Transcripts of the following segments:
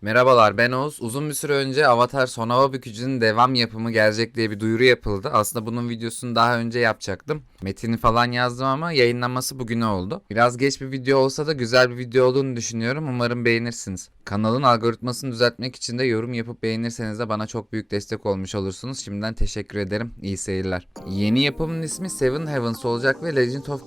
Merhabalar ben Oğuz. Uzun bir süre önce Avatar Son Hava Bükücü'nün devam yapımı gelecek diye bir duyuru yapıldı. Aslında bunun videosunu daha önce yapacaktım. Metini falan yazdım ama yayınlanması bugüne oldu. Biraz geç bir video olsa da güzel bir video olduğunu düşünüyorum. Umarım beğenirsiniz. Kanalın algoritmasını düzeltmek için de yorum yapıp beğenirseniz de bana çok büyük destek olmuş olursunuz. Şimdiden teşekkür ederim. İyi seyirler. Yeni yapımın ismi Seven Heavens olacak ve Legend of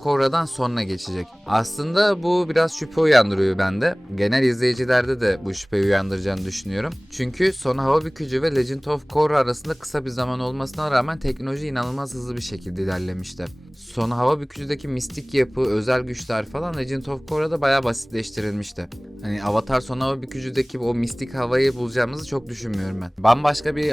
Korra'dan sonra geçecek. Aslında bu biraz şüphe uyandırıyor bende. Genel izleyicilerde de bu şüpheyi uyandıracağını düşünüyorum. Çünkü Son Hava Bükücü ve Legend of Korra arasında kısa bir zaman olmasına rağmen teknoloji inanılmaz hızlı bir şekilde ilerlemişti. Son Hava Bükücü'deki mistik yapı, özel güçler falan Legend of Korra'da bayağı basitleştirilmişti. Hani Avatar Son Hava Bükücü'deki o mistik havayı bulacağımızı çok düşünmüyorum ben. Bambaşka bir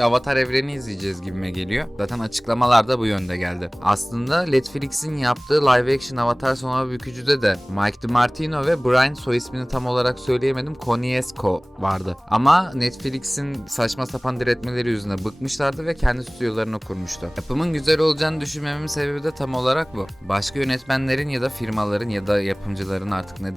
Avatar evreni izleyeceğiz gibime geliyor. Zaten açıklamalar da bu yönde geldi. Aslında Netflix'in yaptığı live action Avatar Son Hava Bükücü'de de Mike DiMartino ve Brian soy ismini tam olarak söyleyemedim Koniesko vardı. Ama Netflix'in saçma sapan diretmeleri yüzüne bıkmışlardı ve kendi stüdyolarını kurmuştu. Yapımın güzel olacağını düşünmememin sebebi de tam olarak bu. Başka yönetmenlerin ya da firmaların ya da yapımcıların artık ne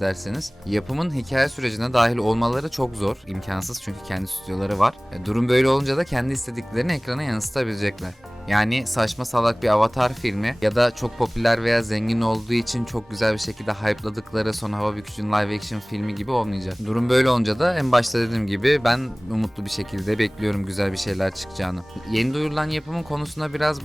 derseniz yapımın hikaye sürecine dahil olmaları çok zor, imkansız çünkü kendi stüdyoları var. E, durum böyle olunca da kendi istediklerini ekrana yansıtabilecekler. Yani saçma salak bir avatar filmi ya da çok popüler veya zengin olduğu için çok güzel bir şekilde hype'ladıkları Son Hava Bükücü'nün live action filmi gibi olmayacak. Durum böyle olunca da en başta dediğim gibi ben umutlu bir şekilde bekliyorum güzel bir şeyler çıkacağını. Yeni duyurulan yapımın konusuna biraz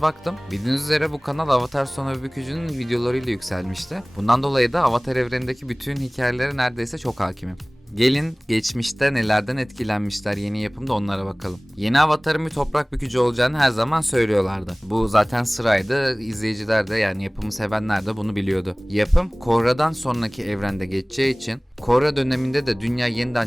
baktım. Bildiğiniz üzere bu kanal Avatar Son Hava Bükücü'nün videolarıyla yükselmişti. Bundan dolayı da Avatar evrenindeki bütün hikayelere neredeyse çok hakimim. Gelin geçmişte nelerden etkilenmişler yeni yapımda onlara bakalım. Yeni avatarın bir toprak bükücü olacağını her zaman söylüyorlardı. Bu zaten sıraydı. İzleyiciler de yani yapımı sevenler de bunu biliyordu. Yapım Korra'dan sonraki evrende geçeceği için Korra döneminde de dünya yeniden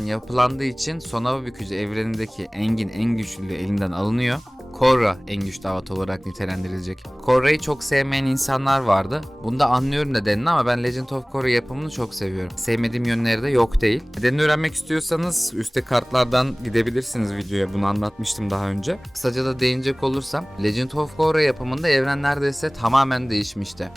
yapılandığı için Sonava Bükücü evrenindeki Engin en güçlü elinden alınıyor. Korra en güçlü avatar olarak nitelendirilecek. Korra'yı çok sevmeyen insanlar vardı. Bunu da anlıyorum nedenini ama ben Legend of Korra yapımını çok seviyorum. Sevmediğim yönleri de yok değil. Nedenini öğrenmek istiyorsanız üstte kartlardan gidebilirsiniz videoya. Bunu anlatmıştım daha önce. Kısaca da değinecek olursam Legend of Korra yapımında evren neredeyse tamamen değişmişti.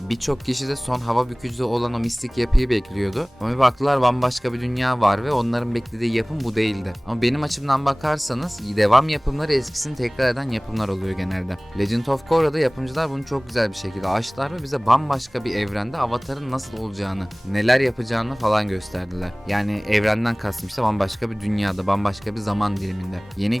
Birçok kişi de son hava bükücü olan o mistik yapıyı bekliyordu. Ama bir baktılar bambaşka bir dünya var ve onların beklediği yapım bu değildi. Ama benim açımdan bakarsanız devam yapımları eskisini tekrar eden yapımlar oluyor genelde. Legend of Korra'da yapımcılar bunu çok güzel bir şekilde açtılar ve bize bambaşka bir evrende Avatar'ın nasıl olacağını, neler yapacağını falan gösterdiler. Yani evrenden kastım işte bambaşka bir dünyada, bambaşka bir zaman diliminde. Yeni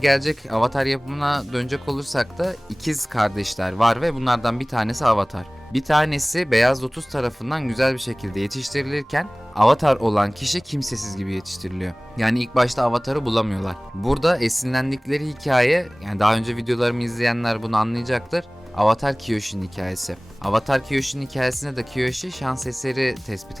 gelecek Avatar yapımına dönecek olursak da ikiz kardeşler var ve bunlardan bir tanesi Avatar. Bir tanesi Beyaz Lotus tarafından güzel bir şekilde yetiştirilirken Avatar olan kişi kimsesiz gibi yetiştiriliyor. Yani ilk başta Avatar'ı bulamıyorlar. Burada esinlendikleri hikaye, yani daha önce videolarımı izleyenler bunu anlayacaktır. Avatar Kiyoshi'nin hikayesi. Avatar Kiyoshi'nin hikayesinde de Kiyoshi şans eseri tespit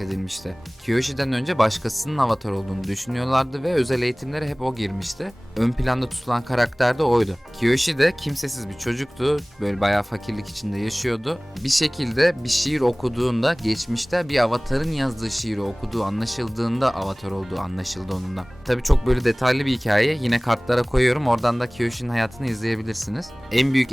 edilmişti. Kiyoshi'den önce başkasının avatar olduğunu düşünüyorlardı ve özel eğitimlere hep o girmişti. Ön planda tutulan karakter de oydu. Kiyoshi de kimsesiz bir çocuktu. Böyle bayağı fakirlik içinde yaşıyordu. Bir şekilde bir şiir okuduğunda geçmişte bir avatarın yazdığı şiiri okuduğu anlaşıldığında avatar olduğu anlaşıldı onun da. Tabii çok böyle detaylı bir hikaye. Yine kartlara koyuyorum. Oradan da Kiyoshi'nin hayatını izleyebilirsiniz. En büyük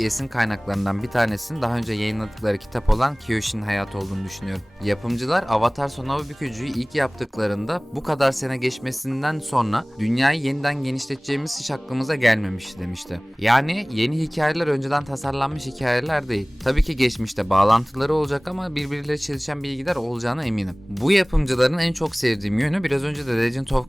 esin kaynaklarından bir tanesinin daha önce yayınladıkları kitap olan Kiyoshi'nin hayatı olduğunu düşünüyorum. Yapımcılar Avatar Son Hava Bükücü'yü ilk yaptıklarında bu kadar sene geçmesinden sonra dünyayı yeniden genişleteceğimiz hiç aklımıza gelmemiş demişti. Yani yeni hikayeler önceden tasarlanmış hikayeler değil. Tabii ki geçmişte bağlantıları olacak ama birbirleriyle çelişen bilgiler olacağına eminim. Bu yapımcıların en çok sevdiğim yönü biraz önce de Legend of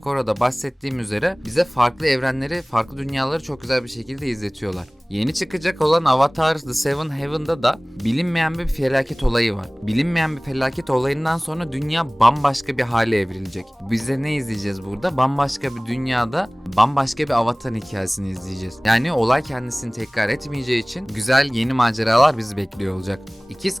Korra'da bahsettiğim üzere bize farklı evrenleri, farklı dünyaları çok güzel bir şekilde izletiyorlar. Yeni çıkacak olan Avatar The Seven Heaven'da da bilinmeyen bir felaket olayı var. Bilinmeyen bir felaket olayından sonra dünya bambaşka bir hale evrilecek. Biz de ne izleyeceğiz burada? Bambaşka bir dünyada bambaşka bir Avatar hikayesini izleyeceğiz. Yani olay kendisini tekrar etmeyeceği için güzel yeni maceralar bizi bekliyor olacak. İkiz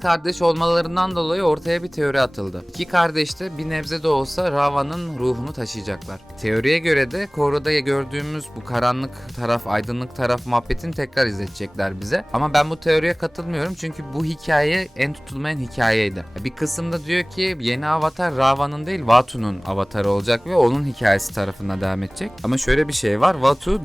kardeş olmalarından dolayı ortaya bir teori atıldı. İki kardeş de bir nebze de olsa Rava'nın ruhunu taşıyacaklar. Teoriye göre de Korro'da gördüğümüz bu karanlık taraf, aydınlık taraf muhabbetini tekrar izletecekler bize. Ama ben bu teoriye katılmıyorum çünkü bu hikaye en tutulmayan hikayeydi. Bir kısımda diyor ki yeni avatar Rava'nın değil Vatu'nun avatarı olacak ve onun hikayesi tarafına devam edecek. Ama şöyle bir şey var. Vatu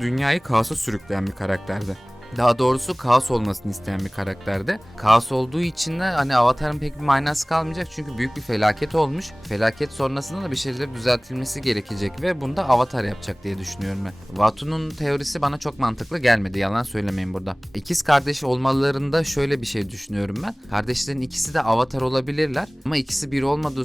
dünyayı kaosa sürükleyen bir karakterdi. Daha doğrusu kaos olmasını isteyen bir karakterde. Kaos olduğu için de hani Avatar'ın pek bir manası kalmayacak çünkü büyük bir felaket olmuş. Felaket sonrasında da bir şeyler düzeltilmesi gerekecek ve bunu da Avatar yapacak diye düşünüyorum ben. Vatu'nun teorisi bana çok mantıklı gelmedi yalan söylemeyin burada. İkiz kardeş olmalarında şöyle bir şey düşünüyorum ben. Kardeşlerin ikisi de Avatar olabilirler ama ikisi bir olmadığı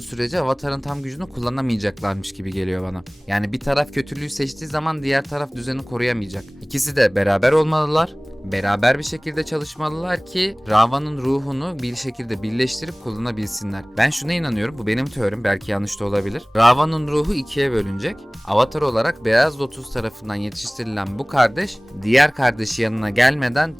sürece Avatar'ın tam gücünü kullanamayacaklarmış gibi geliyor bana. Yani bir taraf kötülüğü seçtiği zaman diğer taraf düzeni koruyamayacak. İkisi de beraber olmalılar beraber bir şekilde çalışmalılar ki Rava'nın ruhunu bir şekilde birleştirip kullanabilsinler. Ben şuna inanıyorum, bu benim teorim, belki yanlış da olabilir. Rava'nın ruhu ikiye bölünecek. Avatar olarak Beyaz Lotus tarafından yetiştirilen bu kardeş, diğer kardeşi yanına gelmeden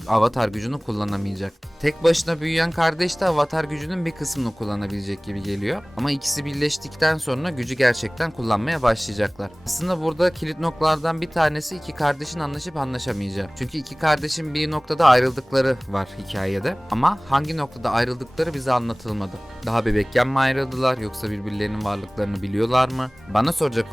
Avatar gücünü kullanamayacak. Tek başına büyüyen kardeş de Avatar gücünün bir kısmını kullanabilecek gibi geliyor. Ama ikisi birleştikten sonra gücü gerçekten kullanmaya başlayacaklar. Aslında burada kilit noktalardan bir tanesi iki kardeşin anlaşıp anlaşamayacağı. Çünkü iki kardeşin bir noktada ayrıldıkları var hikayede. Ama hangi noktada ayrıldıkları bize anlatılmadı. Daha bebekken mi ayrıldılar yoksa birbirlerinin varlıklarını biliyorlar mı? Bana soracak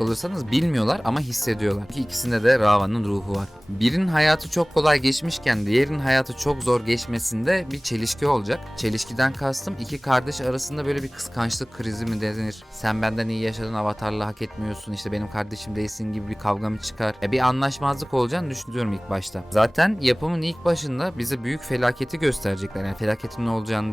olursanız bilmiyorlar ama hissediyorlar. Ki ikisinde de Rava'nın ruhu var. Birinin hayatı çok kolay geçmişken diğerinin hayatı çok zor geçmesinde bir çelişki olacak. Çelişkiden kastım iki kardeş arasında böyle bir kıskançlık krizi mi denir? Sen benden iyi yaşadın avatarla hak etmiyorsun işte benim kardeşim değilsin gibi bir kavga mı çıkar? E bir anlaşmazlık olacağını düşünüyorum ilk başta. Zaten yapımın ilk başında bize büyük felaketi gösterecekler. Yani felaketin ne olacağını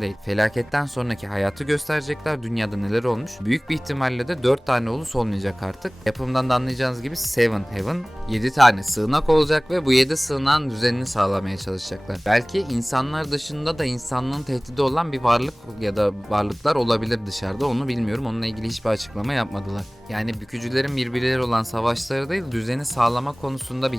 değil. Felaketten sonraki hayatı gösterecekler. Dünyada neler olmuş. Büyük bir ihtimalle de 4 tane ulus olmayacak artık. Yapımdan da anlayacağınız gibi Seven Heaven 7 tane sığınak olacak ve bu 7 sığınağın düzenini sağlamaya çalışacaklar. Belki insanlar dışında da insanlığın tehdidi olan bir varlık ya da varlıklar olabilir dışarıda. Onu bilmiyorum. Onunla ilgili hiçbir açıklama yapmadılar. Yani bükücülerin birbirleri olan savaşları değil düzeni sağlama konusunda bir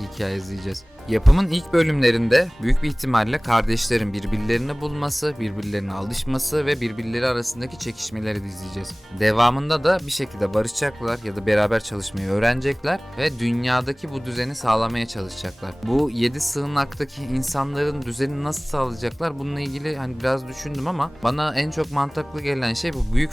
hikaye izleyeceğiz. Yapımın ilk bölümlerinde büyük bir ihtimalle kardeşlerin birbirlerini bulması, birbirlerine alışması ve birbirleri arasındaki çekişmeleri de izleyeceğiz. Devamında da bir şekilde barışacaklar ya da beraber çalışmayı öğrenecekler ve dünyadaki bu düzeni sağlamaya çalışacaklar. Bu 7 sığınaktaki insanların düzenini nasıl sağlayacaklar bununla ilgili hani biraz düşündüm ama bana en çok mantıklı gelen şey bu büyük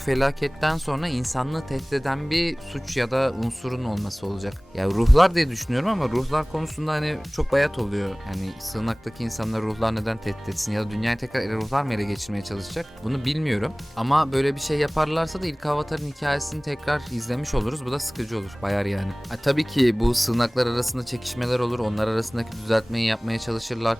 felaketten sonra insanlığı tehdit eden bir suç ya da unsurun olması olacak. Ya ruhlar diye düşünüyorum ama ruhlar konusunda hani çok bayat oluyor. Yani sığınaktaki insanlar ruhlar neden tehdit etsin ya da dünyayı tekrar ruhlar mı ele geçirmeye çalışacak? Bunu bilmiyorum. Ama böyle bir şey yaparlarsa da ilk Avatar'ın hikayesini tekrar izlemiş oluruz. Bu da sıkıcı olur. Bayar yani. Ha, tabii ki bu sığınaklar arasında çekişmeler olur. Onlar arasındaki düzeltmeyi yapmaya çalışırlar.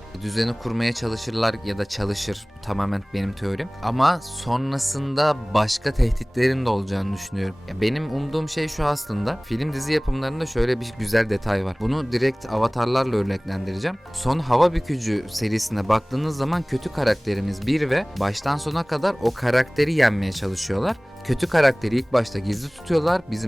Düzeni kurmaya çalışırlar ya da çalışır. Tamamen benim teorim. Ama sonrasında başka tehditlerin de olacağını düşünüyorum. Ya benim umduğum şey şu aslında. Film dizi yapımlarında şöyle bir güzel detay var. Bunu direkt avatarlarla örneklendireceğim. Son Hava Bükücü serisine baktığınız zaman kötü karakterimiz bir ve baştan sona kadar o karakteri yenmeye çalışıyorlar. Kötü karakteri ilk başta gizli tutuyorlar, bizi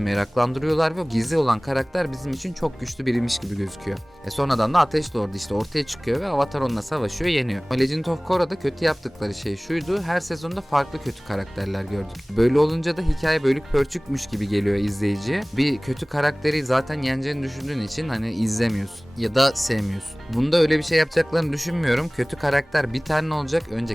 meraklandırıyorlar ve gizli olan karakter bizim için çok güçlü biriymiş gibi gözüküyor. E sonradan da Ateş Lord işte ortaya çıkıyor ve Avatar onunla savaşıyor, yeniyor. Legend of Korra'da kötü yaptıkları şey şuydu, her sezonda farklı kötü karakterler gördük. Böyle olunca da hikaye bölük pörçükmüş gibi geliyor izleyiciye. Bir kötü karakteri zaten yeneceğini düşündüğün için hani izlemiyorsun ya da sevmiyorsun. Bunda öyle bir şey yapacaklarını düşünmüyorum. Kötü karakter bir tane olacak. Önce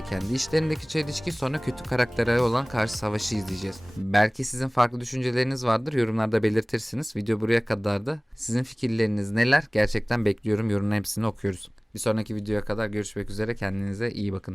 kendi işlerindeki çelişki sonra kötü karaktere olan karşı savaşı izleyeceğiz. Belki sizin farklı düşünceleriniz vardır. Yorumlarda belirtirsiniz. Video buraya kadar da sizin fikirleriniz neler? Gerçekten bekliyorum. Yorumların hepsini okuyoruz. Bir sonraki videoya kadar görüşmek üzere. Kendinize iyi bakın.